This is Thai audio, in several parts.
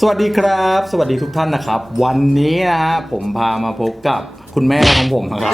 สวัสดีครับ สวัสดีทุกท่านนะครับ วันนี้นะฮะผมพามาพบกับคุณแม่ของผมนะครับ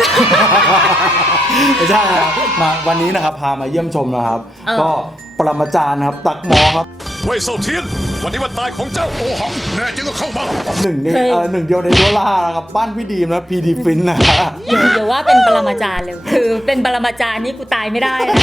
ไม่ใช่นะครับมาวันนี้นะครับพามาเยี่ยมชมนะครับ เออ ก็ปรมาจารย์นะครับ ตักหมอครับเว่ยเซาเทียน วันนี้วันตายของเจ้าโอหัง แน่จริงก็เข้ามา หนึ่งในเคย เอ่อหนึ่งเดียวในโดล่านะครับบ้านพี่ดีมนะพีดีฟินนะอย่าอย่าว่าเป็นปรมาจารย์เลยคือเป็นปรมาจารย์นี่กูตายไม่ได้นะ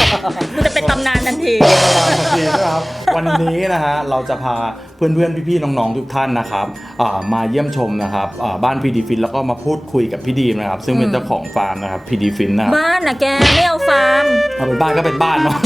กูจะเป็นตำนานทันที ดีนะครับวันนี้นะฮะเราจะพาเพื่อนๆ พี่ๆ น้องๆ ทุกท่านนะครับอ่ามาเยี่ยมชมนะครับอ่าบ้านพีดีฟินแล้วก็มาพูดคุยกับพี่ดีมนะครับซึ่งเป็นเจ้าของฟาร์มนะครับพีดีฟินนะครับบ้านนะแกไม่เอาฟาร์ม เอาเป็นบ้านก็เป็นบ้านเนาะ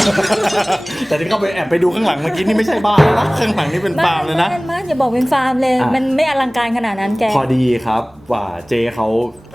แต่ที่เข้าไปแอบไปดูข้างหลังเมื่อกี้นี่ไม่ใช่บ้านแล้วนะข้างหลังนี่เป็นฟาร์มเลยนะ บ้านบ้านอย่าบอกเป็นฟาร์มเลย อะ มันไม่อลังการขนาดนั้นแก พอดีครับว่าเจเขา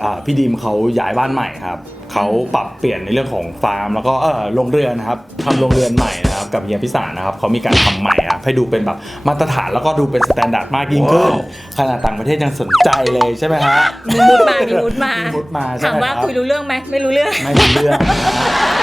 อ่าพี่ดีมเขาย้ายบ้านใหม่ครับ เขาปรับเปลี่ยนในเรื่องของฟาร์ม แล้วก็เออโรงเรือนนะครับทำโรงเรือนใหม่นะครับกับเฮียพิสารนะครับเขามีการทำใหม่ครับให้ดูเป็นแบบมาตรฐานแล้วก็ดูเป็นสแตนดาร์ดมากยิ่งขึ้นขนาดต่างประเทศยังสนใจเลยใช่ไหมฮะมีมุดมามีมุดมามีมุดมาใช่ไหมถามว่าครับคุยรู้เรื่องไหมไม่รู้เรื่องไม่รู้เรื่องนะฮะ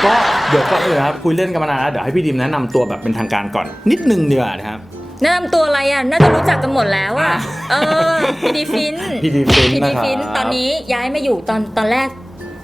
ก็เดี๋ยวก่อนอื่นนะครับคุยเล่นกันมานานแล้วเดี๋ยวให้พี่ดีมแนะนำตัวแบบเป็นทางการก่อนนิดนึงดีกว่านะครับแนะนำตัวอะไรอะ น่าจะรู้จักกันหมดแล้วอะ เออ พีดีฟิน PD Fin พีดีนะครับฟิน ตอนนี้ย้ายมาอยู่ตอนตอนแรก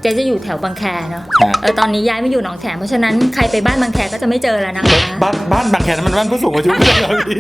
เจ๊จะอยู่แถวบางแคเนาะฮะเออตอนนี้ย้ายมาอยู่หนองแขมเพราะฉะนั้นใครไปบ้านบางแคก็จะไม่เจอแล้วนะคะ บ้านบ้านบางแคนั้นมันบ้านผู้สูงอายุไม่ใช่เหรอพี่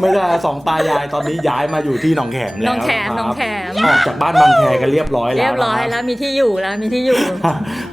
ไม่ใช่สองตายายตอนนี้ย้ายมาอยู่ที่หนองแขมแล้วหนองแขมะครับหนองแขม ออกจากบ้านบางแคกันเรียบร้อยแล้วเรียบร้อยนะค แล้วมีที่อยู่แล้วมีที่อยู่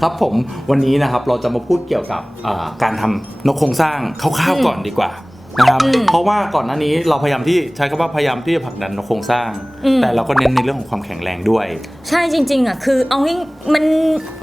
ครับผมวันนี้นะครับเราจะมาพูดเกี่ยวกับอ่าการทำนกโครงสร้างคร่าวอืม ๆก่อนดีกว่า นะครับอืมเพราะว่าก่อนหน้านี้เราพยายามที่ใช้คำว่าพยายามที่จะผลักดันนกโครงสร้าง อืม แต่เราก็เน้นในเรื่องของความแข็งแรงด้วย ใช่จริง ๆอะคือเอาง่ายมัน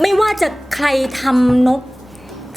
ไม่ว่าจะใครทำนก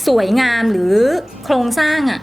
สวยงามหรือโครงสร้างอะ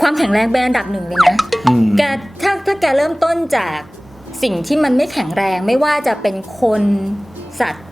ความแข็งแรงเป็นอันดับหนึ่งเลยนะ อืม แกถ้าถ้าแกเริ่มต้นจากสิ่งที่มันไม่แข็งแรงไม่ว่าจะเป็นคนสัตว์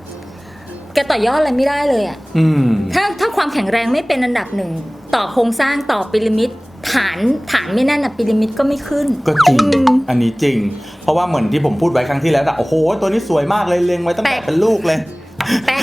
แกต่อยอดอะไรไม่ได้เลยอะอืม ถ้าถ้าความแข็งแรงไม่เป็นอันดับหนึ่ง ต่อโครงสร้างต่อพีระมิด ฐานฐานไม่แน่นอะพีระมิดก็ไม่ขึ้น ก็จริงอืมอันนี้จริง เพราะว่าเหมือนที่ผมพูดไว้ครั้งที่แล้วอะโอ้โห ตัวนี้สวยมากเลยเล็งไว้ตั้งแต่แปะเป็นลูกเลยแป๊ก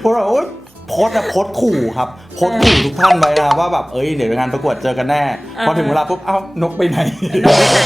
เพราะว่าโอ๊ยโพสต์อะโพสต์ขู่ครับโพสต์ขู่ทุกท่านไว้นะว่าแบบเอ้ยเดี๋ยวงานประกวดเจอกันแน่พอถึงเวลาปุ๊บเอ้านกไปไหนนกไปไหน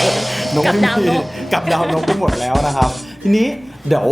นกกับไม่ดาวนมีกกับดาวนกไปหมดแล้วนะครับ ทีนี้เดี๋ยว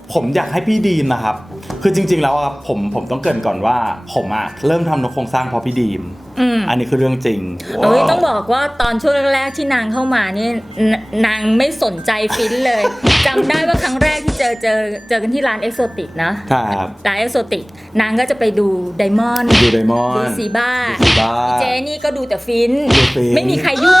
ผมอยากให้พี่ดีมนะครับ คือจริง ๆ แล้วอะครับผมผมต้องเกรินก่อนว่า ผมอะเริ่มทำนกโครงสร้างเพราะพี่ดีม อืมอันนี้คือเรื่องจริง เอ้ยต้องบอกว่าตอนช่วงแรกๆที่นางเข้ามานี่นนางไม่สนใจฟินเลย จำได้ว่าครั้งแรกที่เจอเจอเจอกันที่ร้านเอ็กโซติกนะ ครับ ร้านเอ็กโซติก นางก็จะไปดูไดมอนด์ดูไดมอนดูด์ซีบ้า ดูซีบ้า เจนี่ก็ดูแต่ฟิน ดูฟินไม่มีใครยุ่ง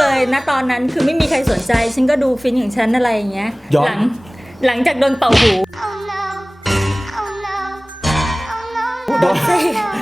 เลยนะตอนนั้นคือไม่มีใครสนใจ ฉันก็ดูฟินของฉันอะไรอย่างเงี้ยย้อนหลัง หลังจากโดนเป่าหู Oh no. Oh no. Oh no. โดน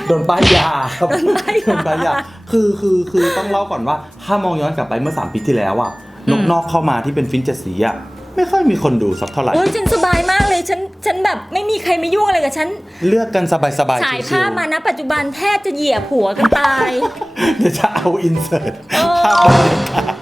โดนป้ายยาครับโดนป้ายยา โดนป้ายยาคือคือคือต้องเล่าก่อนว่า ถ้ามองย้อนกลับไปเมื่อ 3 ปีที่แล้วอะนกนอกเข้ามาที่เป็นฟินเจ็ดสีอะไม่ค่อยมีคนดูสักเท่าไหร่ โอ้ยฉันสบายมากเลยฉันฉันแบบไม่มีใครมายุ่งอะไรกับฉันเลือกกันสบายสบายๆฉายชิภาวพมานะปัจจุบันแทบจะเหยียบหัวกันตายๆเดี๋ยวจะเอาอินเสิร์ตเออภาพบรรยากาศ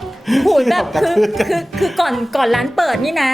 หูยแบบกระคือทืบกันคือคือก่อนก่อนร้านเปิดนี่นะ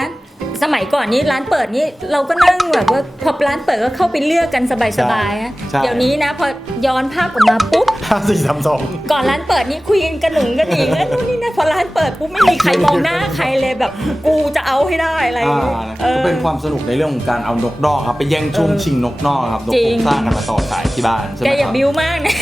สมัยก่อนนี่ร้านเปิดนี่เราก็นั่งแบบว่าพอร้านเปิดก็เข้าไปเลือกกันสบายๆอะใช่ เดี๋ยวนี้นะพอย้อนภาพกลับมาปุ๊บ ห้าสี่สามสอง ก่อนร้านเปิดนี่คุยกันกระหนุงกระหนิงแล้วนู่นนี่นะพอร้านเปิดปุ๊บไม่มีใครมองหน้าใครเลยแบบกูจะเอาให้ได้อะไรอย่างอ่าเงี้ยนะครับเออก็เป็นความสนุกในเรื่องของการเอานกนอกครับ ไปแย่งช่วงเออชิงนกนอกครับนกจริโคงรงสร้างกันมาต่อสายที่บ้านใช่ไหแกมอคย่ารับบิ้วมากนะ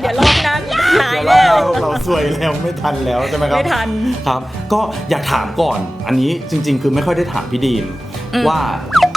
เดี๋ยวรอบหน้าตายเดี๋ยวแน่เราเราสวยแล้วไม่ทันแล้วใช่ไหมครับ ไม่ทัน ครับ ก็อยากถามก่อน อันนี้จริง ๆ คือไม่ค่อยได้ถามพี่ดีมอืม ว่า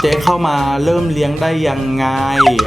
เจ๊เข้ามาเริ่มเลี้ยงได้ยังไง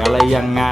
อะไรยังไง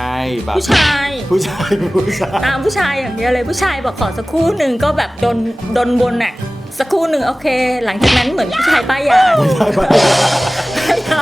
แบบผู้ชาย ผู้ชายผู้ชายตามผู้ชายอย่างเดียวเลยผู้ชายบอกขอสักครู่หนึ่งก็แบบโดนโดนบนน่ะสักครู่หนึ่งโอเค หลังจากนั้นเหมือนผู้ชายป้ายยา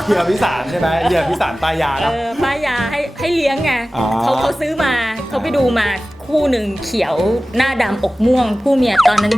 เหยื่อพิสารใช่ไหมเหยื่อพิสารตายาเอนะ อป้ายยาให้ให้เลี้ยงไงอ๋อ เขาเขาซื้อมาเขาไปดูมาคู่หนึ่งเขียวหน้าดำอกม่วง ผู้เมียตอนนั้น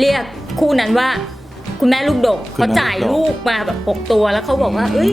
เรียกคู่นั้นว่า คุณแม่ลูกดก เขาจ่ายลูกมาแบบหกตัวแล้วเขาบอกว่า เอ้ย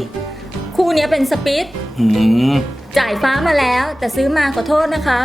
คู่เนี้ยเป็นสปิทอืม จ่ายฟ้ามาแล้ว แต่ซื้อมาขอโทษนะคะ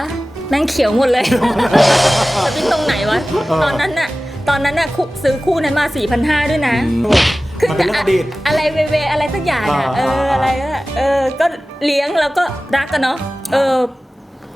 แม่งเขียวหมดเลยจะเป็นตรงไหนวะ เออ ตอนนั้นน่ะ ตอนนั้นน่ะคุซื้อคู่นั้นมา4 5 0 0ด้วยนะอืมขึ้นมันเป็นกับเรื่องอดีต อะไรเวเวอะไรสักอย่างอะอ่าเอออ่า อะไรอะเออ ก็เลี้ยงแล้วก็รักกันเนาะเออ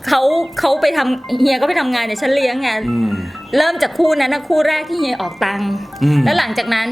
เขาเขาไปทำเฮียก็ไปทำงานเนี่ยฉันเลี้ยงไง อืม เริ่มจากคู่นั้นนะคู่แรกที่เฮียออกตังค์อืม แล้วหลังจากนั้น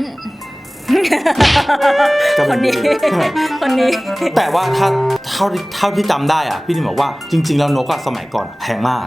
ก็คเป็นนนี้ดีคนนี้ แต่ว่าถ้าเท่าที่เท่าที่จำได้อะพี่ดิมบอกว่าจริง ๆ แล้วนกอะสมัยก่อนแพงมาก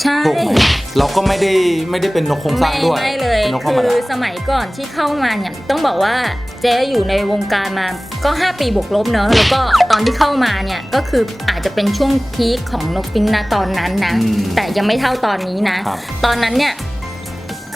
ใช่ถูกไหมเราก็ไม่ได้ไม่ได้เป็นนกโครงสร้างไม่ด้วยไม่เลยป็นนกธรรมคืดาอสมัยก่อนที่เข้ามาเนี่ยต้องบอกว่าเจ๊อยู่ในวงการมาก็ 5 ปีบวกลบเนอะแล้วก็ตอนที่เข้ามาเนี่ยก็คืออาจจะเป็นช่วงพีคของนกฟินนะตอนนั้นนะ อืมแต่ยังไม่เท่าตอนนี้นะ ครับ ตอนนั้นเนี่ย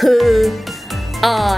คือเออ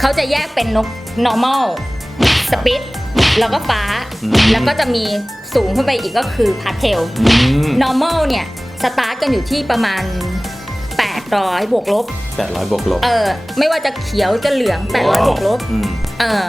เขาจะแยกเป็นนก normal สปิดแล้วก็ฟ้าแล้วก็จะมีสูงขึ้นไปอีกก็คือพาเทล อืม normal เนี่ย สตาร์ทกันอยู่ที่ประมาณ 800 บวกลบแปดร้อยบวกลบ เออ ไม่ว่าจะเขียวจะเหลือง 800 บวกลบ อืม เออ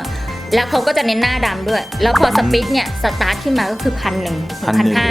แล้วเขาก็จะเน้นหน้าดำด้วย แล้วพอสปิดเนี่ยสตาร์ทขึ้นมาก็คือพันหนึ่งพันพันหนึ่งห้า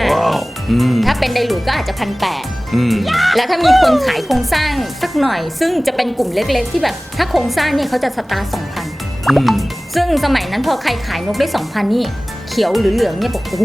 อืมถ้าเป็นไดรูดก็อาจจะพันแปด อืม แล้วถ้ามีคนขายโครงสร้างสักหน่อย ซึ่งจะเป็นกลุ่มเล็กๆ ที่แบบ ถ้าโครงสร้างเนี่ยเขาจะสตาร์ทสองพันอืม ซึ่งสมัยนั้นพอใครขายนกได้สองพันนี่ เขียวหรือเหลืองเนี่ยบอกโอ้โห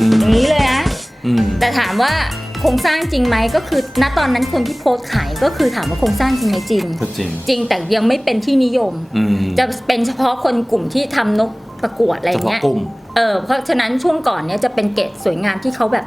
อืม อย่างนี้เลยนะ อืม แต่ถามว่า โครงสร้างจริงไหมก็คือ ณตอนนั้นคนที่โพสต์ขายก็คือถามว่าโครงสร้างจริงไหมจริง ก็จริง จริงแต่ยังไม่เป็นที่นิยม อืมจะเป็นเฉพาะคนกลุ่มที่ทำนกประกวดอะไรเฉพาะเงี้ย กลุ่ม เออเพราะฉะนั้นช่วงก่อนเนี้ยจะเป็นเกรดสวยงามที่เขาแบบ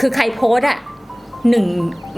คือใครโพสต์อะหนึ่ง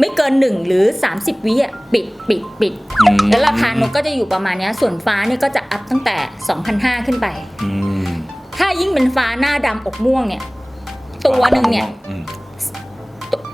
ไม่เกินหนึ่งหรือ 30 วิอะปิดปิดปิด อืม แล้วราคานกก็จะอยู่ประมาณเนี้ยส่วนฟ้าเนี่ยก็จะอัพตั้งแต่ 2,500 ขึ้นไป อืมถ้ายิ่งเป็นฟ้าหน้าดำอกม่วงเนี่ย ตัวหนึ่งเนี่ย อืม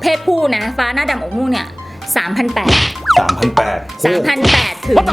เพศผู้นะ ฟ้าหน้าดำอกม่วงเนี่ย3,800 สามพันแปด3,800ถึง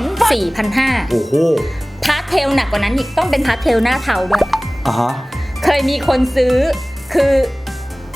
4,500โอ้โหพาร์ทเทลหนักกว่านั้นอีกต้องเป็นพาร์ทเทลหน้าเทาด้วย อะฮะ เคยมีคนซื้อคือ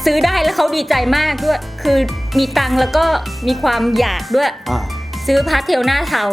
ซื้อได้แล้วเขาดีใจมากด้วย คือมีตังค์แล้วก็มีความอยากด้วย อะซื้อพาร์ทเทลหน้าเทา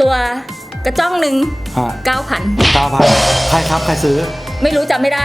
ตัวกระจ้องหนึ่งฮะ9,000 เก้าพันใครครับ ใครซื้อ ไม่รู้จำไม่ได้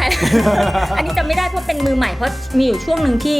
อันนี้จำไม่ได้เพราะเป็นมือใหม่เพราะมีอยู่ช่วงหนึ่งที่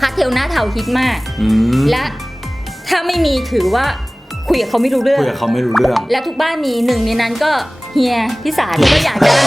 พาร์ทเทลหน้าเทาฮิตมาก อืมและถ้าไม่มีถือว่าคุยกับเขาไม่รู้เรื่อง คุยกับเขาไม่รู้เรื่อง และทุกบ้านมีหนึ่งในนั้นก็เฮียพิสารก็อยากได้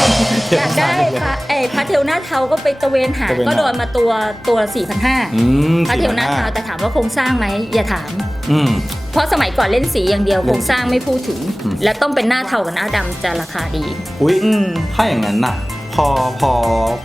อยากได้พระเอยพาร์ทเทลหน้าเทาก็ไปตระเวนหาตระเวนหา ก็โดนมาตัวตัว4 5 0 0อืมพาร์ทเทลหน้าเทาแต่ถามว่าโครงสร้างไหมอย่าถาม อืม เพราะสมัยก่อนเล่นสีอย่างเดียวโครงสร้างไม่พูดถึง อืม และต้องเป็นหน้าเทากับหน้าดำจะราคาดี อุ้ยอืม ถ้าอย่างนั้นน่ะ พอพอ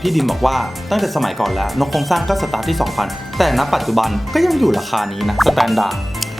พี่ดิมบอกว่าตั้งแต่สมัยก่อนแล้ว นกโครงสร้างก็สตาร์ทที่ 2,000 แต่ณปัจจุบันก็ยังอยู่ราคานี้นะสแตนดาร์ด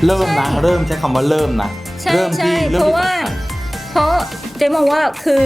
เริ่มนะใช่เริ่มใช้คำว่าเริ่มนะ ใช่เริ่มใช่ที่เริ่เพมราะที่ว่าเพราะเจ๊มองว่าคือ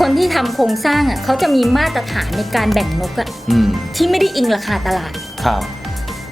คนที่ทำโครงสร้างอะเขาจะมีมาตรฐานในการแบ่งนกอะอืมที่ไม่ได้อิงราคาตลาด ครับ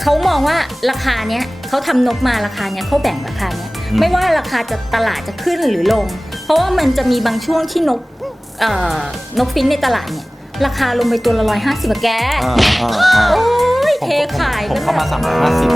เขามองว่าราคาเนี้ยเขาทำนกมาราคาเนี้ยเขาแบ่งราคาเนี้ยอืมไม่ว่าราคาจะตลาดจะขึ้นหรือลง เพราะว่ามันจะมีบางช่วงที่นกเอ่อนกฟินในตลาดเนี่ย ราคาลงไปตัวละร้อยห้าสิบแกอ่าอ่าอ่าโอ้ยผมเทขายผมกันเข้าแบมาบสามร้อยห้าสิบ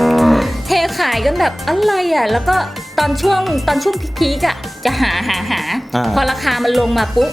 เทขายกันแบบอะไรอะ แล้วก็ตอนช่วงตอนช่วงพีคๆอะจะหาหาหาอ่าพอราคามันลงมาปุ๊บ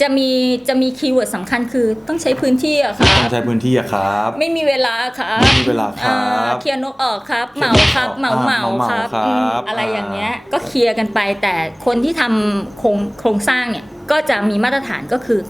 จะมีจะมีคีย์เวิร์ดสำคัญคือต้องใช้พื้นที่อะค่ะ ต้องใช้พื้นที่อะครับ ไม่มีเวลาครับไม่มีเวลาครับอ่าเคลียร์นกออกครับ เหมาครับ เหมาเหมาเหมาครับครับอืมอะไรอย่างเงี้ย ก็เคลียร์กันไปแต่คนที่ทำโครงโครงสร้างเนี่ยก็จะมีมาตรฐานก็คือ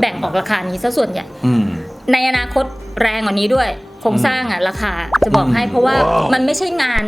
แบ่งออกราคานี้ซะส่วนใหญ่ อืม ในอนาคตแรงกว่านี้ด้วย โครงสร้างอะราคาจะบอกให้อืมเพราะว่ามันไม่ใช่งาน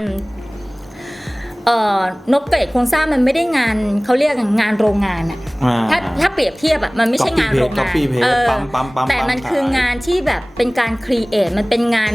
เอ่อนกเกรดโครงสร้างมันไม่ได้งานเขาเรียกงานโรงงานอะอ่า ถ้าถ้าเปรียบเทียบอะมันไม่ใช่งานโรงงาน Copy paste เออ ปั๊มปั๊มปั๊มแต่มันปั๊มคืองานที่แบบเป็นการครีเอทมันเป็นงาน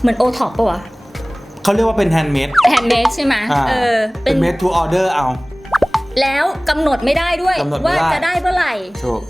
เหมือนโอท็อปปะวะเขาเรียกว่าเป็นแฮนด์เมดแฮนด์เมดใช่ไหมอ่าเออ เป็เป็นนเมดทูออเดอร์เอา แล้วกำหนดไม่ได้ด้วยกำหนดไม่ว่าได้ จะได้เมื่อไหร่ ถูก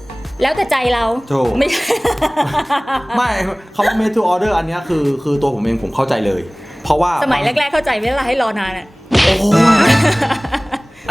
แล้วแต่ใจเราถูก ไม่ใช่ ไม่คำว่า made to order อันเนี้ยคือคือตัวผมเองผมเข้าใจเลย เพราะว่าสมัยแรก ๆ เข้าใจไม่เวลาให้รอนานอะ โอ้โห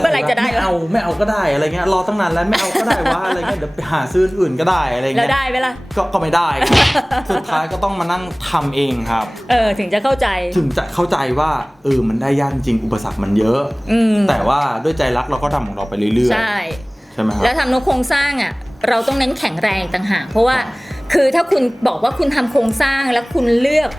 เมื่อไหร่จะได้ไม่วะเอาไม่เอาก็ได้อะไรเงี้ยรอตั้งนานแล้วไม่เอาก็ได้วะอะไรเงี้ยเดี๋ยวไปหาซื้ออื่นก็ได้อะไรแล้วเงี้ยได้ไหมล่ะก็ก็ไม่ได้ครับสุดท้ายก็ต้องมานั่งทำเองครับ เออถึงจะเข้าใจถึงจะเข้าใจว่าเออมันได้ยากจริงอุปสรรคมันเยอะอืมแต่ว่าด้วยใจรักเราก็ทำของเราไปเรื่อยใช่ๆใช่ไหมครัแล้วบทำนกโครงสร้างอะเราต้องเน้นแข็งแรงอีกต่างหากเพราะว่าครับคือถ้าคุณบอกว่าคุณทำโครงสร้างแล้วคุณเลือก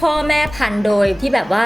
พ่อแม่พันธุ์โดยที่แบบว่า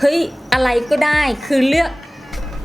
เฮ้ยอะไรก็ได้คือเลือก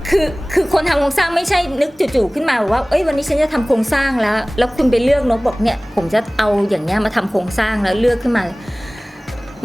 คือคือคนทำโครงสร้างไม่ใช่นึกจู่ๆขึ้นมาว่าเอ้ยวันนี้ฉันจะทำโครงสร้างแล้ว แล้วคุณไปเลือกนกบอกเนี่ย ผมจะเอาอย่างเนี้ยมาทำโครงสร้างแล้วเลือกขึ้นมา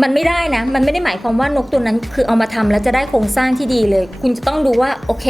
มันไม่ได้นะ มันไม่ได้หมายความว่านกตัวนั้น คือเอามาทำแล้วจะได้โครงสร้างที่ดีเลย คุณจะต้องดูว่าโอเค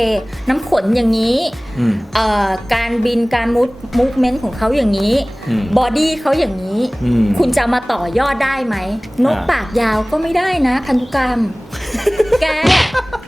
น้ำขนอย่างนี้อืมเอ่อการบินการมูฟมูฟเมนต์ของเขาอย่างนี้อืมบอดี้เขาอย่างนี้อืมคุณจะเอามาต่อยอดได้ไหมนกอ่าปากยาวก็ไม่ได้นะพันธุกรรมแก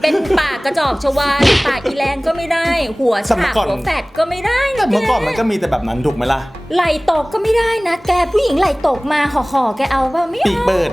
เป็นปากกระจอกชวาปากอีแรงก็ไม่ได้ หัวสมัฉายกก่อน หัวแฟดก็ไม่ได้แต่นะเมื่อก่อนแกมันก็มีแต่แบบนั้นถูกไหมล่ะ ไหลตกก็ไม่ได้นะแกผู้หญิงไหลตกมาห่อๆแกเอาว่าไม่ปีกเอาเปิด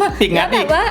มาปีกงัดแล้วแบบว่า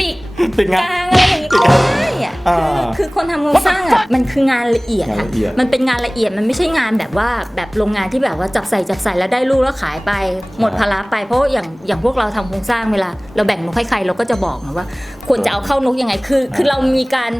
ปีกปีกงัดกลางอะไรอย่างงี้ก็ไม่ได้อะอ่าคือคือคนทำโครงสร้างอะมันคืองานละเอียดงานค่ะละเอียด มันเป็นงานละเอียดมันไม่ใช่งานแบบว่าแบบโรงงานที่แบบว่าจับใส่จับใส่แล้วได้ลูกแล้วขายไป หมดภาระไปเพราะอย่างอย่างพวกเราทำโครงสร้างเวลา เราแบ่งนกให้ใครเราก็จะบอกนะว่า ควรจะเอาเข้านกยังไงคือ คือเรามีการ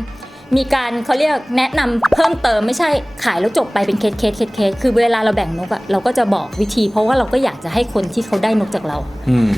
มีการเขาเรียกแนะนำเพิ่มเติมไม่ใช่ขายแล้วจบไปเป็นเคสเคสเคสเคสคือเวลาเราแบ่งนกอะเราก็จะบอกวิธี เพราะว่าเราก็อยากจะให้คนที่เขาได้นกจากเรา อืม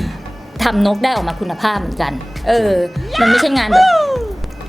ทำนกได้ออกมาคุณภาพเหมือนกัน เออ มันไม่ใช่งานแบบ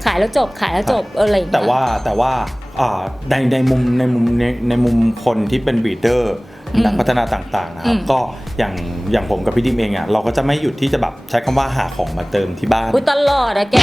ขายแล้วจบขายแล้วจบเอออะไรอย่งเงี้ย แต่ว่าแต่ว่าอ่าในในมุมในมุมในในมุมคนที่เป็นบีเดอร์อืมนักพัฒนาต่างๆนะครับอืม ก็อย่างอย่างผมกับพี่ดิมเองอะเราก็จะไม่หยุดที่จะแบบใช้คำว่าหาของมาเติมที่บ้าน อุ้ยตลอดอะแก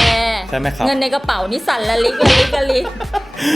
ใช่ไหมครับ เงินในกระเป๋านี่สั่นละลิกละลิกละลิก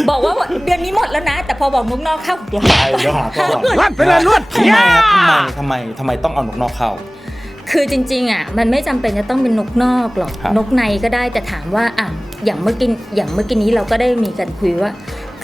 บอกว่าเดือนนี้หมดแล้วนะ แต่พอบอกนกนอกเข้าเดี๋ยวไปเดี๋ยวหาก่อนลั่นไปเลยลวดทำไมครับทำไมทำไมทำไมต้องเอานกนอกเข้า คือจริงๆอะมันไม่จำเป็นจะต้องเป็นนกนอกหรอกครับนกในก็ได้แต่ถามว่าอะอย่างเมื่อกี้อย่างเมื่อกี้นี้เราก็ได้มีการคุยว่า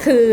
คือ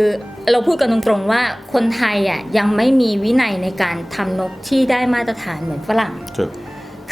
เราพูดกันตรงๆว่าคนไทยอะยังไม่มีวินัยในการทำนกที่ได้มาตรฐานเหมือนฝรั่งถูก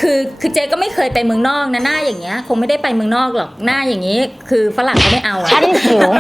คือคือเจ๊ก็ไม่เคยไปเมืองนอกนะหน้าอย่างเงี้ย คงไม่ได้ไปเมืองนอกหรอกหน้าอย่างนี้ คือฝรั่งก็ไม่เอาอะ ฉันหิว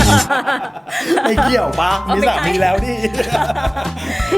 ไม่เกี่ยวปะเอามีไม่สาใช่มีแล้วดิ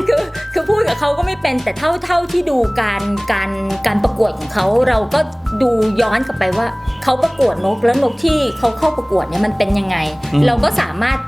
คือคือพูดกับเขาก็ไม่เป็นแต่เท่าเท่าที่ดูการการการประกวดของเขาเราก็ดูย้อนกลับไปว่าเขาประกวดนกแล้วนกที่เขาเข้าประกวดเนี่ยมันเป็นยังไง อืม เราก็สามารถ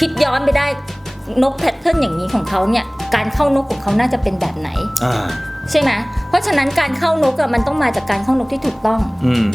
คิดย้อนไปได้ นกแพทเทิร์นอย่างนี้ของเขาเนี่ยการเข้านกของเขาน่าจะเป็นแบบไหนอ่าใช่ไหมเพราะฉะนั้นการเข้านกอะมันต้องมาจากการเข้านกที่ถูกต้อง อืม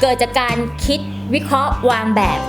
เกิดจากการคิดวิเคราะห์วางแบบ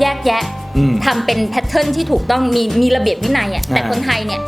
แยกแยะอืม ทำเป็นแพทเทิร์นที่ถูกต้องมีมีระเบียบวินัยอะแต่อ่า คนไทยเนี่ย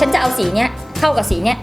ฉันจะเอาสีเนี้ยเข้ากับสีเนี้ย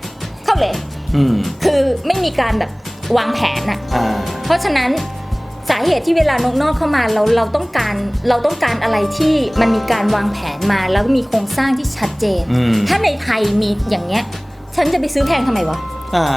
เข้าเลย อืมคือไม่มีการแบบวางแผนอะอ่าเพราะฉะนั้น สาเหตุที่เวลานกนอกเข้ามาเราเราต้องการเราต้องการอะไรที่มันมีการวางแผนมาแล้วมีโครงสร้างที่ชัดเจน อืม ถ้าในไทยมีอย่างเงี้ย ฉันจะไปซื้อแพงทำไมวะ อ่า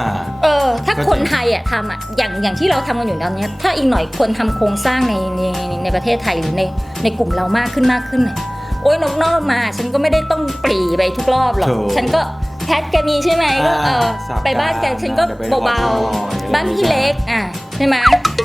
เออถ้าก็จริง คนไทยอะทำอะอย่างอย่างที่เราทำกันอยู่ตอนเนี้ยถ้าอีกหน่อยคนทำโครงสร้างในในในในประเทศไทยหรือในในกลุ่มเรามากขึ้นมากขึ้นน่ะโอ้ยนกนอกมา ฉันก็ไม่ได้ต้องปรีไปทุกรอบหรอก ถูก ฉันก็ แพทแกมีใช่ไหมก็เออสับไปบ้านแกกันฉันก็เดี๋ยวไปเบาขอดูหน่อยๆบ้านพี่เล็กอะใช่ไหม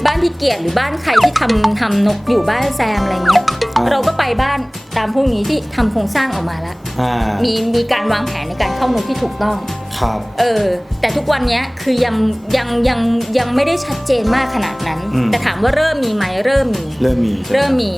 บ้านพี่เกียรติหรือบ้านใครที่ทำทำนกอยู่บ้านแซมอะไรเงี้ยอ่าเราก็ไปบ้านตามพวกนี้ที่ทำโครงสร้างออกมาแล้วอ่ามีมีการวางแผนในการเข้านกที่ถูกต้องครับเออแต่ทุกวันเนี้ยคือยังยังยังยังไม่ได้ชัดเจนมากขนาดนั้นอืมแต่ถามว่าเริ่มมีไหมเริ่มมีเริ่มมีใช่ไหเริ่มมี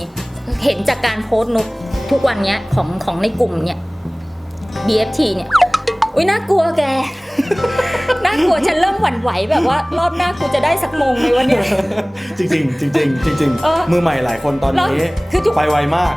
เห็นจากการโพสต์นกทุกวันเนี้ยของของในกลุ่มเนี่ย BFT เนี่ย อุ้ยน่ากลัวแก น่ากลัวฉันเริ่มหวั่นไหวแบบว่ารอบหน้ากูจะได้สักโมงไหมวะเนี่ยจริงๆจริงๆจริงเออๆมือใหม่หลายคนตอนนี้แล้วคือทุก ไปไวมาก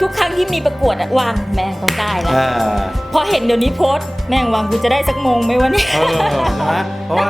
ทุกครั้งที่มีประกวดอะวางแม่งต้องได้แล้วอ่าพอเห็นเดี๋ยวนี้โพสต์แม่งวางกูจะได้สักโมงไหมวะเนี่ยเออนะเพราะว่า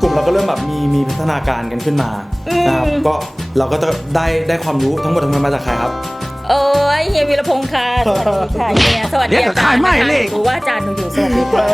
กลุ่มเราก็เริ่มแบบมีมีพัฒนาการกันขึ้นมาอืม นะครับก็เราก็จะได้ได้ความรู้ทั้งหมดทั้งมวลมาจากใครครับ เอ้ยเฮียวีรพงศ์ค่ะสวัสดีค่ะเฮียสวัสดีเดี๋ยวจะขายไม่เลยรู้ว่าอาจารย์หนูอยู่สวัสดีค่ะ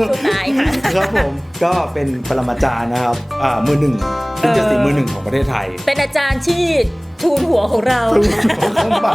สุดท้ายค่ะ ครับผมก็เป็นปรมาจารย์นะครับอ่ามือหนึ่งซึ่งจะสีมือหนึ่งของประเทศไทยเป็นอาจารย์ที่ทูนหัวของเราของเบา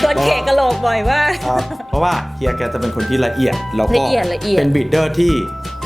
โดนเขกกระโหลกบ่อยว่ากครับเพราะว่าเฮียแกจะเป็นคนที่ละเอียดแล้วก็ละเอียดละเอียด เป็นบีดเดอร์ที่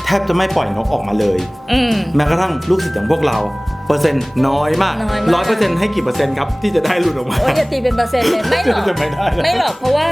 แทบจะไม่ปล่อยนกออกมาเลย อืม แม้กระทั่งลูกศิษย์อย่างพวกเรา เปอร์เซ็นต์น้อยมากน้อยมากร้อยเปอร์เซ็นต์ให้กี่เปอร์เซ็นต์ครับ ที่จะได้หลุดออกมา โอ้ยอย่าตีเป็นเปอร์เซ็นต์เลยไม่หรอกจะไม่ได้นะ ไม่หรอกเพราะว่า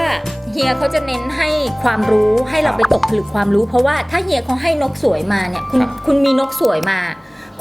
เฮียเขาจะเน้นให้ความรู้ให้เราไปตกผลึกความรู้ เพราะว่าถ้าเฮียเขาให้นกสวยมาเนี่ยคุณครับ คุณมีนกสวยมา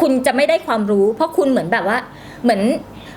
คุณจะไม่ได้ความรู้ เพราะคุณเหมือนแบบว่า เหมือน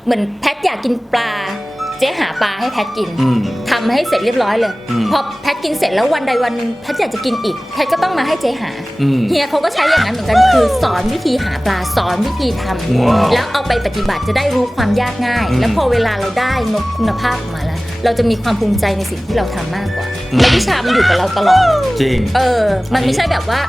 เหมือนแพทอยากกินปลาเจจ๊หาปลาให้แพทกิน อืมทำให้เสร็จเรียบร้อยเลย อืม พอแพทกินเสร็จแล้ววันใดวันหนึ่งแพทอยากจะกินอีก แพทก็ต้องมาให้เจ๊หา อืม เฮียเขาก็ใช้อย่างนั้นเหมือนกันคือสอนวิธีหาปลาสอนวิธีทำอืมแล้วเอาไปปฏิบัติจะได้รู้ความยากง่ายอืมแล้วพอเวลาเราได้นกคุณภาพออกมาแล้ว เราจะมีความภูมิใจในสิ่งที่เราทำมากกว่าอืมแล้ววิชามันอยู่กับเราตลอด จริง เออ มันไม่ใช่แบบว่า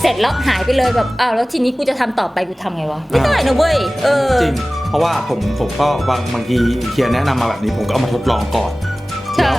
เสร็จแล้วหายไปเลยแบบอ้าวแล้วทีนี้กูจะทำต่อไปกูทำไงวะไม่ได้นะเว้ยเออจริง เพราะว่าผมผมก็บางบางทีเฮียแนะนำมาแบบนี้ผมก็เอามาทดลองก่อน ใช่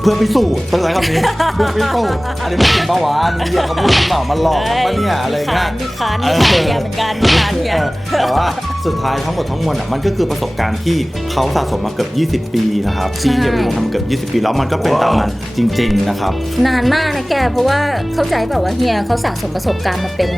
เพื่อพิสูจน์ต้องใช้คำนี้ เพื่อพิสูจน์อันนี้ไม่จริงปะวะนี่เฮียเขาพูดจริงเปล่ามันหลอกปะเนี่ยอะไรเงี้ย มีค้านมีค้านมีค้านเฮียเหมือนกันมีค้านเฮีย เออแต่ว่า สุดท้ายทั้งหมดทั้งมวลอะมันก็คือประสบการณ์ที่เขาสะสมมาเกือบ 20 ปีนะครับที่เฮียวิวงศ์ทำมาเกือบ20 ปีแล้วมันก็เป็นตามนั้นจริง ๆนะครับ นานมากนะแก เพราะว่าเข้าใจแบบว่าวะเฮียเขาสะสมประสบการณ์มาเป็น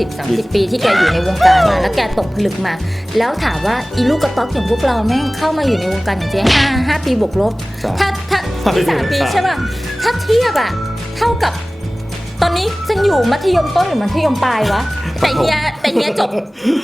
20-30 ปีที่แกอยู่ในวงการมาแล้วแกตกผลึกมา แล้วถามว่าอีลูกกระต๊อกอย่างพวกเราแม่งเข้ามาอยู่ในวงการอย่างเจ๊ห้าห้าปีบวกลบใช่ถ้าถ้าที่สามปีใช่ป่ะถ้าเทียบอะเท่ากับตอนนี้ฉันอยู่มัธยมต้นหรือมัธยมปลายวะแต่เฮีย แต่เฮียจบ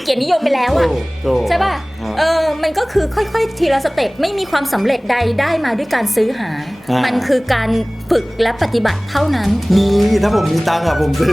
เกียรตินิยมไปแล้วอะถูกใช่ป่ะอ่าเออมันก็คือค่อยๆ ทีละสเต็ปไม่มีความสำเร็จใดได้มาด้วยการซื้อหาอ่ามัมันคือการฝึกและปฏิบัติเท่านั้น มีถ้าผมมีตังค์อะผมซื้อ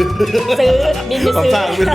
ซื้อบินไปผมซื้อสร้างเป็น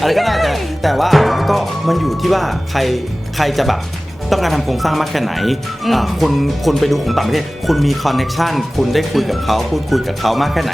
อะไรก็ได้แต่แต่ว่าก็มันอยู่ที่ว่าใครใครจะแบบต้องการทำโครงสร้างมากแค่ไหนอืมอ่าคุณคุณไปดูของต่างประเทศคุณมีคอนเน็ชันคุณได้คุยกับเขาพูดคุยกับเขามากแค่ไหน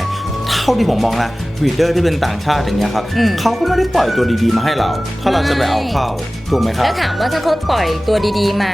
เท่าที่ผมมองนะวีเดอร์ที่เป็นต่างชาติอย่างเงี้ยครับอืม เขาก็ไม่ได้ปล่อยตัวดีๆมาให้เรา ถ้าเราจะไปเอาเข้าถูกไหมครับแล้วถามว่าถ้าเขาปล่อยตัวดีๆมา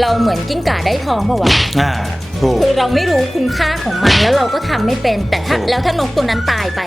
เราเหมือนกิ้งก่าได้ทองเปล่าวะอ่าถูก คือเราไม่รู้คุณค่าของมันแล้วเราก็ทำไม่เป็น แต่ถ้าถูก แล้วถ้านกตัวนั้นตายไป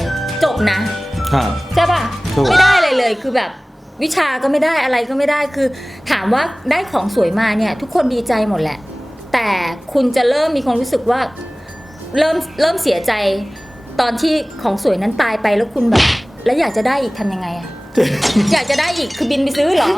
จบนะครับใช่ป่ะถูก ไม่ได้เลยเลยคือแบบวิชาก็ไม่ได้อะไรก็ไม่ได้คือ ถามว่าได้ของสวยมาเนี่ย ทุกคนดีใจหมดแหละ แต่คุณจะเริ่มมีความรู้สึกว่า เริ่มเริ่มเสียใจ ตอนที่ของสวยนั้นตายไปแล้วคุณแบบ แล้วอยากจะได้อีกทำยังไงอะอยากจะได้อีกคือบินไปซื้อเหรอ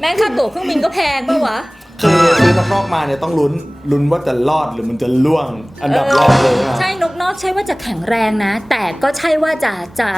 แม้ค่าตั๋วเครื่องบินก็แพงปะวะ คือซื้อนอกๆมาเนี่ยต้องลุ้นลุ้นว่าจะรอดหรือมันจะล่วงอันดับแรกเลยนะ ใช่นกนอกใช่ว่าจะแข็งแรงนะ แต่ก็ใช่ว่าจะจะ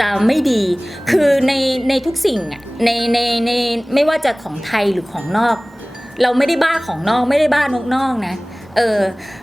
จะไม่ดี คือในในทุกสิ่งอะในในในไม่ว่าจะของไทยหรือของนอก เราไม่ได้บ้าของนอกไม่ได้บ้านกนอกนะ เออ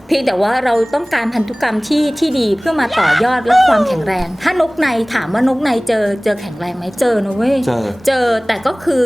เพียงแต่ว่าเราต้องการพันธุกรรมที่ที่ดีเพื่อมาต่อยอดและความแข็งแรง ถ้านกในถามว่านกในเจอเจอแข็งแรงไหมเจอนะเว้ยเจอ เจอแต่ก็คือ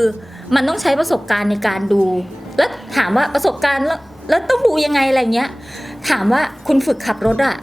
มันต้องใช้ประสบการณ์ในการดู แล้วถามว่าประสบการณ์แล้วแล้วต้องดูยังไงอะไรเงี้ย ถามว่าคุณฝึกขับรถอะ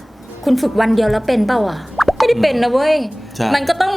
คุณฝึกวันเดียวแล้วเป็นเปล่าอะไม่ได้เป็นนะเว้ยใช่ มันก็ต้อง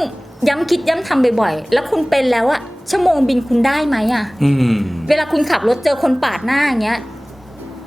ย้ำคิดย้ำทำบ่อยๆ แล้วคุณเป็นแล้วอะชั่วโมงบินคุณได้ไหมอะอืมเวลาคุณขับรถเจอคนปาดหน้าอย่างเงี้ย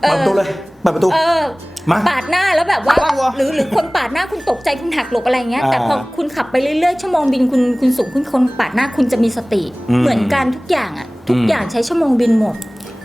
เปิดประตูเลย เปิดประตู เออมาปาดหน้าแล้วแบบว่าปาดหน้าวะหรือหรือคนปาดหน้าคุณตกใจคุณหักหลบอะไรเงี้ย อ่าแต่พอคุณขับไปเรื่อยๆชั่วโมงบินคุณคุณสูงขึ้นคนปาดหน้าคุณจะมีสติ อืมเหมือนกันทุกอย่างอะทุกอืม อย่างใช้ชั่วโมงบินหมด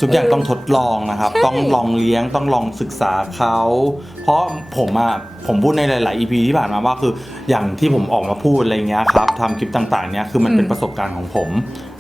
ทุกอย่างต้องทดลองนะครับ ใช่ ต้องลองเลี้ยง ต้องลองศึกษาเขา เพราะผมอะผมพูดในหลาย ๆ EP ที่ผ่านมาว่าคืออย่างที่ผมออกมาพูดอะไรเงี้ยครับทำคลิปต่าง ๆ เนี้ยคือมันเป็นประสบการณ์ของผม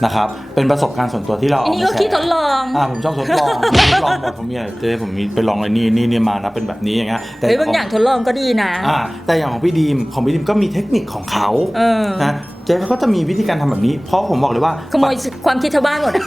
นะครับเป็นประสบการณ์ส่วนตัวที่เราอันเอานี้มาก็แชคิดทร์ดลองอ่าผมชอบทดลองทดลองหมดผมมีอะไรเจ๊ผมมีไปลองไอ้นี่นี่นี่มานะเป็นแบบนี้อย่างเงี้ยแต่เฮ้ยบางอย่างทดลองก็ดีนะอ่าแต่อย่างของพี่ดีมของพี่ดีมก็มีเทคนิคของเขาเออนะเจ๊เขาก็จะมีวิธีการทำแบบนี้ เพราะผมบอกเลยว่าขโมยความคิดชาวบ้านหมดอะ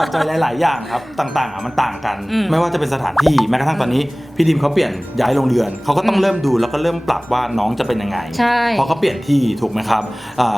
ปัจจัยหลาย ๆ อย่างครับ ต่าง ๆ อะมันต่างกันอืมไม่ว่าจะเป็นสถานที่ แม้กระทั่งตอนนี้พี่ดิมเขาเปลี่ยนย้ายโรงเรือน เขาก็ต้องอืมเริ่มดูแล้วก็เริ่มปรับว่าน้องจะเป็นยังไงใช่เพราะเขาเปลี่ยนที่ถูกไหมครับอ่า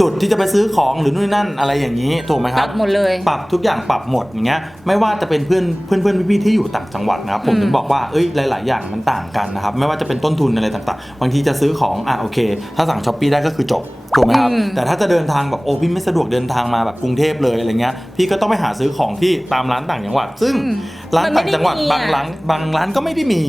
จุดที่จะไปซื้อของหรือนู่นนนั่นอะไรอย่างนี้ถูกไหมคปรัรับบหมดเลย ปรับทุกอย่างปรับหมดอย่างเงี้ยไม่ว่าจะเป็นเพื่อนเพื่อนเพื่อนพี่ๆที่อยู่ต่างจังหวัดนะครับผมอืม ถึงบอกว่าเอ้ยหลาย ๆ อย่างมันต่างกันนะครับไม่ว่าจะเป็นต้นทุนอะไรต่างๆ บางทีจะซื้อของอะโอเค ถ้าสั่งช้อปปี้ได้ก็คือจบถูกไหมครับอืม แต่ถ้าจะเดินทางแบบโอ้พี่ไม่สะดวกเดินทางมาแบบกรุงเทพเลยอะไรเงี้ยพี่ก็ต้องไปหาซื้อของที่ตามร้านต่างจังหวัด ซึ่งอืมร้านมันไม่ต่างจังหวัดได้มีบางร้านบางร้านก็ไม่ได้มี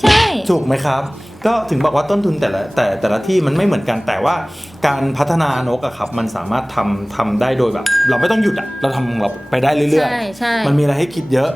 ใช่ ถูกไหมครับ ก็ถึงบอกว่าต้นทุนแต่ละแต่แต่ละที่มันไม่เหมือนกันแต่ว่าการพัฒนานกอะครับ มันสามารถทำทำได้โดยแบบ เราไม่ต้องหยุดอะเราทำของเราไปได้เรื่อยใช่ใช่ ๆ มันมีอะไรให้คิดเยอะ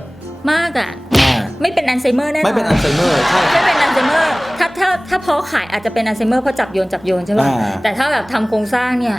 มากอะ อ่าไม่เป็นอัลไซเมอร์แน่นอน ไม่เป็นอัลไซเมอร์ใช่ ไม่เป็นอัลไซเมอร์ถ้าถ้าถ้าเพาะขายอาจจะเป็นอัลไซเมอร์เพราะจับโยนจับโยนใช่ป่ะ อ่า แต่ถ้าแบบทำโครงสร้างเนี่ย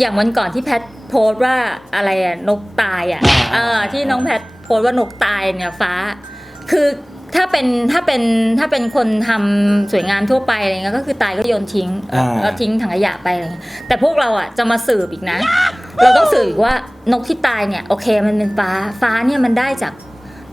อย่างวันก่อนที่แพทโพสต์ว่าอะไรอะนกตายอะเออที่น้องแพทโพสต์ว่านกตายเนี่ยฟ้า คือ ถ้าเป็นถ้าเป็นถ้าเป็นคนทำสวยงามทั่วไปอะไรเงี้ยก็คือตายก็โยนทิ้งอ่า แล้วทิ้งถังขยะไปอะไรเงี้ยแต่พวกเราอะจะมาสืบอีกนะ เราต้องสืบอีกว่านกที่ตายเนี่ยโอเคมันเป็นฟ้าฟ้าเนี่ยมันได้จาก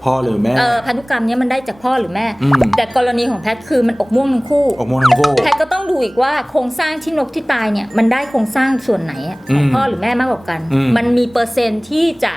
พ่อหรือแม่ เออพันธุกรรมเนี่ยมันได้จากพ่อหรือแม่ อืม แต่กรณีของแพทย์คือมันอกม่วงทั้งคู่อกม่วงทั้งคู่แพทย์ก็ต้องดูอีกว่าโครงสร้างที่นกที่ตายเนี่ยมันได้โครงสร้างส่วนไหนอะของอืมพ่อหรือแม่มากกว่ากัน อืม มันมีเปอร์เซ็นต์ที่จะ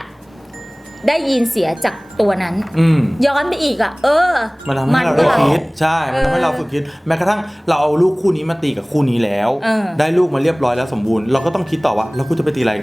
ได้ยินเสียจากตัวนั้น อืม ย้อนไปอีกอะ เออ มันทำให้เราได้ก็คิดใช่ มันทำให้เราฝึกคิด แม้กระทั่งเราเอาลูกคู่นี้มาตีกับคู่นี้แล้ว เออ ได้ลูกมาเรียบร้อยแล้วสมบูรณ์ เราก็ต้องคิดต่อว่าแล้วกูจะไปตีอะไร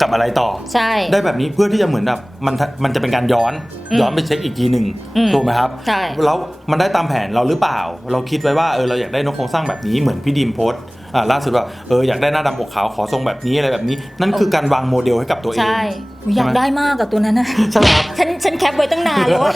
กับอะไรต่อ ใช่ ได้แบบนี้เพื่อที่จะเหมือนแบบมันมันจะเป็นการย้อนอืมย้อนไปเช็คอีกทีหนึ่งอืมถูกไหมครับใช่แล้วมันได้ตามแผนเราหรือเปล่า เราคิดไว้ว่าเออเราอยากได้นกโครงสร้างแบบนี้เหมือนพี่ดีมโพสต์อ่า ล่าสุดว่าเอออยากได้หน้าดำอกขาวขอทรงแบบนี้อะไรแบบนี้ นั่นคือการวางโมเดลให้กับตัวเอง ใช่อุ๊ยอยากใช่ไหมได้มากกับตัวนั้นนะใช่ไหมครับฉันฉันแคปไว้ตั้งนานแล้วอะ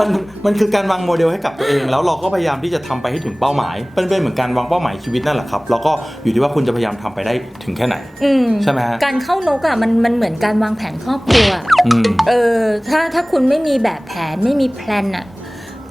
มันมันคือการวางโมเดลให้กับตัวเอง แล้วเราก็พยายามที่จะทำไปให้ถึงเป้าหมายเป็นเป็นเหมือนการวางเป้าหมายชีวิตนั่นแหละครับแล้วก็อยู่ที่ว่าคุณจะพยายามทำไปได้ถึงแค่ไหนอืมใช่ไหมฮะการเข้านกอะมันมันเหมือนการวางแผนครอบครัวอืมเออถ้าถ้าคุณไม่มีแบบแผนไม่มีแพลนอะ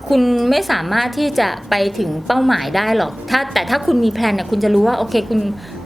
คุณไม่สามารถที่จะไปถึงเป้าหมายได้หรอก ถ้าแต่ถ้าคุณมีแพลนเนี่ยคุณจะรู้ว่าโอเคคุณ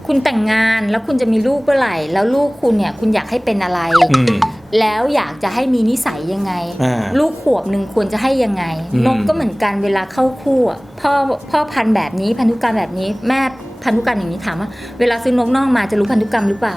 คุณแต่งงานแล้วคุณจะมีลูกเมื่อไหร่ แล้วลูกคุณเนี่ยคุณอยากให้เป็นอะไร อืม แล้วอยากจะให้มีนิสัยยังไง อ่าลูกขวบหนึ่งควรจะให้ยังไง อืม นกก็เหมือนกันเวลาเข้าคู่อะพ่อพ่อพันธุ์แบบนี้พันธุกรรมแบบนี้ แม่พันธุกรรมอย่างนี้ถามว่า เวลาซื้อนกนอกมาจะรู้พันธุกรรมหรือเปล่า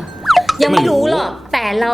ยังไม่รู้หรอกแต่เรา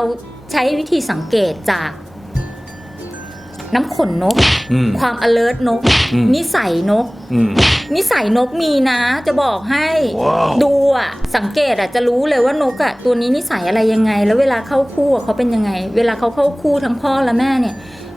ใช้วิธีสังเกตจาก น้ำขนนก อืมความ alert นก อืม นิสัยนก อืม นิสัยนกมีนะ จะบอกให้ดูอะ สังเกตอะจะรู้เลยว่านกอะตัวนี้นิสัยอะไรยังไง แล้วเวลาเข้าคู่อะเขาเป็นยังไง เวลาเขาเข้าคู่ทั้งพ่อและแม่เนี่ย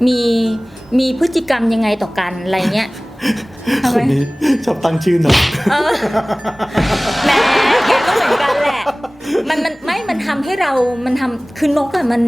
มีมีพฤติกรรมยังไงต่อกันอะไรเงี้ยทำคไมนนี้ชอบตั้งชื่อนก เออแหมแกก็เหมือนกันแหละ มันมันไม่มันทำให้เรามันทำคือนกอะมัน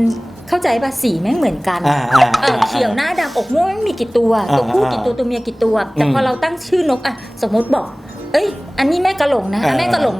เข้าใจป่ะสีแม่งเหมือนกันอ่าอ่าเออเขียวหน้าดำอกม่วงไม่มีกี่ตัวอ่าตัวผู้อ่ากี่ตัวตัวเมียกี่ตัว แต่อืมพอเราตั้งชื่อนกอะสมมติบอก เอ้ย อันนี้แม่กระหลงนะอะอ่าแม่กระหลง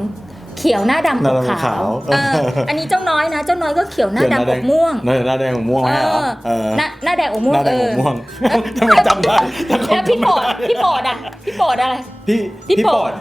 เขียวหน้าดำอกหน้าดำอกขาขาววเอออันนี้เจ้าน้อยนะ เจ้าน้อยก็เขียวหน้าดำอกม่วง หน้าหน้าแดงอกม่วงเอไหมเหรออเออหน้าหน้าแดงอกม่วงหน้าแดเองอกอม่วงทำไมจำได้ถ้าคนแล้วพี่โปรดจำไม่ได้พี่โปรดอะพี่โปรดอะไร พี่พี่พี่โปปรอดด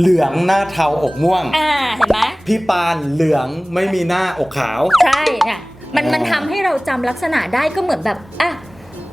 เหลืองหน้าเทาอกม่วง อ่า เห็นไหมพี่ปานเหลืองไม่มีหน้าอกขาว ใช่เนี่ย มันอ่ามัมันทำให้เราจำลักษณะได้ก็เหมือนแบบอะ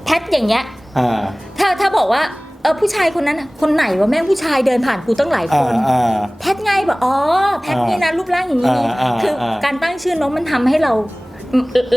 แพทอย่างเงี้ย อ่าถ้าถ้าบอกว่าเออผู้ชายคนนั้นน่ะคนไหนวะแม่งผู้ชายเดินผ่านกูตั้งหลายคอ่าน อ่า แพทไงบอกอ๋อแพทนี่นะรูปร่างอย่างนี้ อ่าอ่าคืออาการตั้งชื่อนกมันทำให้เรา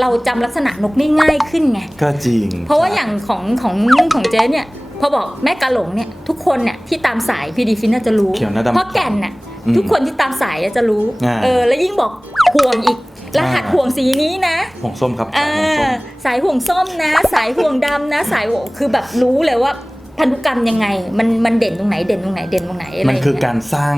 เราจำลักษณะนกได้ง่ายขึ้นไง ก็จริง เพราะว่าอย่างของของของเจ๊เนี่ย พอบอกแม่กาหลงเนี่ยทุกคนเนี่ยที่ตามสายพีดีฟินน่าจะรู้ เขียวหน้าดำเพราะแก่นน่ะอืมทุกคนที่ตามสายอะจะรู้อ่า เออแล้วยิ่งบอกห่วงอีก รหัสอ่าห่วงสีนี้นะห่วงส้มครับอ่าห่วงส้มสายห่วงส้มนะ สายห่วงดำนะ สายห่วงคือแบบรู้เลยว่าพันธุกรรมยังไง มันมันเด่นตรงไหนเด่นตรงไหนเด่นตรงไหนอะไรมันคืออย่างเงี้ยการสร้าง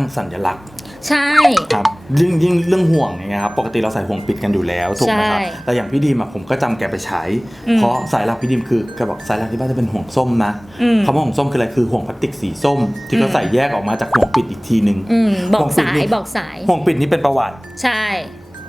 สัญลักษณ์ใช่ครับยิ่งยิ่งเรื่องห่วงอย่างเงี้ยครับปกติเราใส่ห่วงปิดกันอยู่แล้วถูกไหมครับใช่แต่อย่างพี่ดีมอะผมก็จำแกไปใช้อืมเพราะสายหลักพี่ดีมคือแกบอกสายหลักที่บ้านจะเป็นห่วงส้มนะอืมคำว่าห่วงส้มคืออะไรคือห่วงพลาสติกสีส้ม ที่เขาอืมใส่แยกออกมาจากห่วงปิดอีกทีนึงอืมบอกห่วงปิดสายนี่บอกสายห่วงปิดนี่เป็นประวัติ ใช่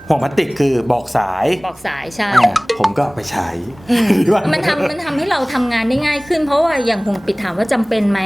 ห่วงพลาสติกคือบอกสายบอกสายใช่ อ่าผมก็ไปใช้อืมว่ามันทำมันทำให้เราทำงานได้ง่ายขึ้น เพราะว่าอย่างห่วงปิดถามว่าจำเป็นไหม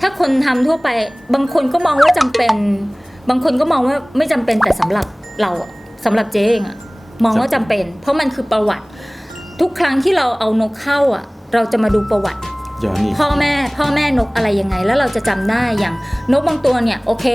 ถ้าคนทำทั่วไปบางคนก็มองว่าจำเป็น บางคนก็มองว่าไม่จำเป็นแต่สำหรับเราอะสำหรับเจ๊เองอะมองว่าจำเป็น เพราะมันคือประวัติ ทุกครั้งที่เราเอานกเข้าอะเราจะมาดูประวัติย้อนอีกพ่อแม่พ่อแม่นกอะไรยังไง แล้วเราจะจำได้อย่างนกบางตัวเนี่ยโอเค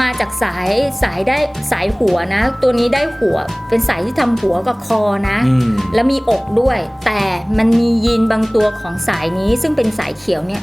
มาจากสายสายได้สายหัวนะ ตัวนี้ได้หัวเป็นสายที่ทำหัวกับคอนะอืมแล้วมีอกด้วย แต่มันมียีนบางตัวของสายนี้ ซึ่งเป็นสายเขียวเนี่ย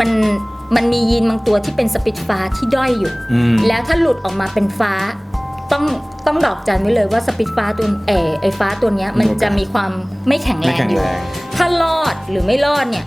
มันมันมียีนบางตัวที่เป็นสปิตฟ้าที่ด้อยอยู่อืมแล้วถ้าหลุดออกมาเป็นฟ้าต้องต้องดอกจันไว้เลยว่าสปิตฟ้าตัวเออไอฟ้าตัวเนี้ยมันจะมีความไม่แข็งแรไม่งแข็งอยู่แรงถ้ารอดหรือไม่รอดเนี่ย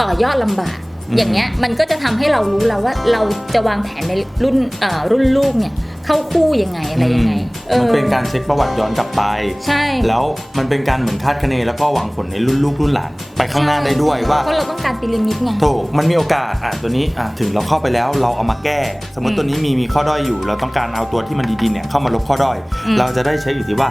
ต่อยอดลำบาก อืมอย่างเงี้ยมันก็จะทำให้เรารู้แล้วว่าเราจะวางแผนในรุ่นเอ่อรุ่นลูกเนี่ยเข้าคู่ยังไงอะไรยังไงออมันเป็นการเช็คประวัติย้อนกลับไป ใช่ แล้วมันเป็นการเหมือนคาดคะเนแล้วก็หวังผลในรุ่นลูกรุ่นหลานไปข้างหน้าได้ด้วยว่าเพราะเราต้องการปีระมิดไงถูกมันมีโอกาสอะตัวนี้อะถึงเราเข้าไปแล้วเราเอามาแก้ สมมติอืมตัวนี้มีมีข้อด้อยอยู่ เราต้องการเอาตัวที่มันดีๆเนี่ยเข้ามาลบข้อด้อยอืมเราจะได้เช็คอยู่ที่ว่า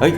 เอ้ย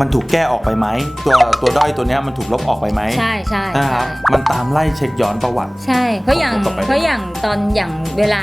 มันถูกแก้ออกไปไหมตัวตัวด้อยตัวเนี้ยมันถูกลบออกไปไหมใช่ใช่นะครับใช่มันตามไล่เช็คย้อนประวัติ ใช่ เพราะอย่างต่อไป เพราะอย่างตอนอย่างเวลา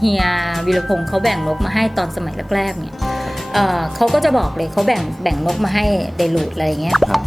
เฮียวีรพงศ์เขาแบ่งนกมาให้ตอนสมัยแรกๆเนี่ยเอ่อเขาก็จะบอกเลยเขาแบ่งแบ่งนกมาให้เดลูดอะไรอย่างเงี้ยครับ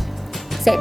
เสร็จ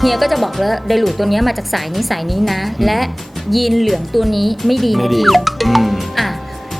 เฮียก็จะบอกแล้วเดลูดตัวเนี้ยมาจากสายนี้สายนี้นะ อืม และยีนเหลืองตัวนี้ไม่ดีไม่นะดีทีมอืมอะ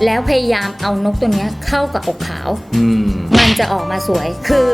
แล้วพยายามเอานกตัวเนี้ยเข้ากับอกขาว อืม มันจะออกมาสวย คือ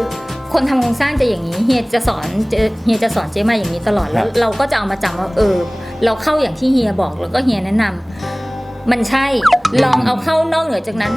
คนทำโครงสร้างจะอย่างนี้เฮียจะสอนเจเฮียจะสอนเจ๊มาอย่างนี้ตลอดแล้ว ครับเราก็จะเอามาจำว่าเออ เราเข้าอย่างที่เฮียบอกแล้วก็เฮียแนะนำมันใช่ลองเอาเข้านอกเหนือจากนั้น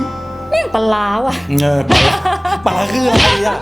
แม่งปลาร้าว่ะ เออปลาร้าปลาร้าคืออะไรอะ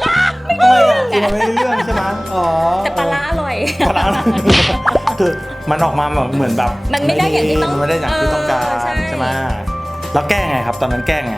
ทำไมอะคือมันไม่ได้เรื่องใช่ไหมอ๋อแต่ปลาร้าอร่อย ปลาร้าคือมันออกมาแบบเหมือนแบบมันไม่ได้อย่างที่ต้องมันไม่ได้อย่างที่ต้องการเออใช่ ใช่ไหมแล้วแก้ไงครับ ตอนนั้นแก้ไง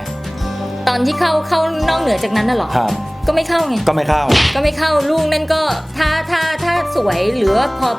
ตอนที่เข้าเข้านอกเหนือจากนั้นน่ะเหรอ ครับ ก็ไม่เข้าไงก็ไม่เข้า ก็ไม่เข้าลูกนั่นก็ถ้าถ้าถ้าสวยหรือว่าพอ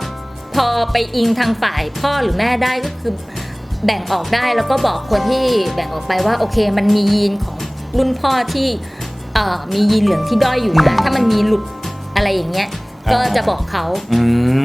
พอไปอิงทางฝ่ายพ่อหรือแม่ได้ก็คือแบ่งออกได้แล้วก็บอกคนที่แบ่งออกไปว่าโอเค มันมียีนของรุ่นพ่อที่เอ่อมียีนเหลืองที่ด้อยอยู่อืนะมถ้ามันมีหลุดอะไรอย่างเงี้ยอ่าก็จะบอกเขา อื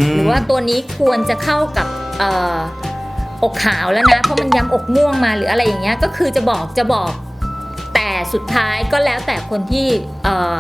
มหรือว่าตัวนี้ควรจะเข้ากับเอ่ออกขาวแล้วนะ เพราะมันย้ำอกม่วงมาหรืออะไรอย่างเงี้ยก็คือจะบอกจะบอกแต่ สุดท้ายก็แล้วแต่คนที่เอ่อ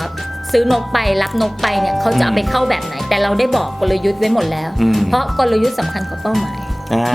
ซื้อนกไปรับนกไปเนี่ยเขาจะเอาไปเข้าแบบไหน แต่เราได้บอกกลยุทธ์ไว้หมดแล้วอืมเพราะกลยุทธ์สำคัญกว่าเป้าหมายอ่า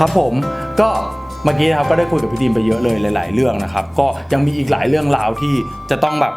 ครับผมก็เมื่อกี้นะครับก็ได้คุยกับพี่ดีมไปเยอะเลยหลาย ๆ เรื่องนะครับ ก็ยังมีอีกหลายเรื่องราวที่จะต้องแบบ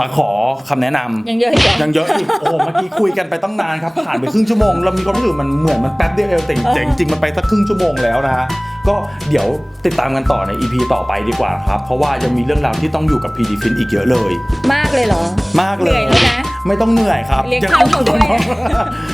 มาขอคำแนะนำยังเยอะอีกเหรอยังเยอะอีกโอ้โหเมื่อกี้คุยกันไปตั้งนานครับผ่านไปครึ่งชั่วโมงเรามีความรู้สึกมันเหมือนมันแป๊บเดียวเองแต่จริงจริงๆมันไปสักครึ่งชั่วโมงแล้วนะฮะ ก็เดี๋ยวติดตามกันต่อใน EP ต่อไปดีกว่าครับ เพราะว่ายังมีเรื่องราวที่ต้องอยู่กับ PD Fin อีกเยอะเลย มากเลยเหรอ มากเลย เหนื่อยแล้วนะไม่ต้องเหนื่อยครับเลี้ยงข้าวเขาด้วย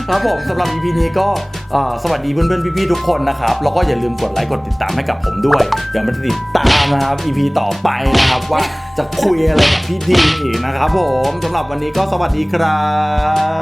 ครับผมสำหรับ EP นี้ก็เอ่อสวัสดีเพื่อนๆพี่ๆทุกคนนะครับแล้วก็อย่าลืมกดไลค์กดติดตามให้กับผมด้วยอย่ามาติดตามนะครับ EP ต่อไปนะครับว่าจะคุยอะไรกับพี่ดีมอีกนะครับผมสำหรับวันนี้ก็สวัสดีครั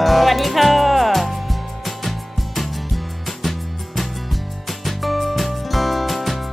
บ สวัสดีค่ะ